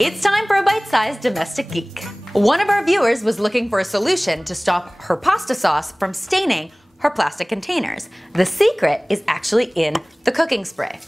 It's time for a bite-sized domestic geek. One of our viewers was looking for a solution to stop her pasta sauce from staining her plastic containers. The secret is actually in the cooking spray.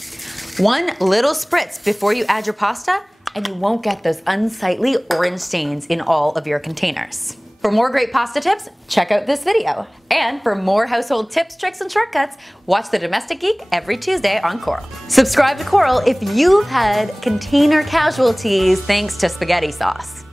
One little spritz before you add your pasta and you won't get those unsightly orange stains in all of your containers. For more great pasta tips, check out this video. And for more household tips, tricks, and shortcuts, watch The Domestic Geek every Tuesday on Coral. Subscribe to Coral if you've had container casualties thanks to spaghetti sauce.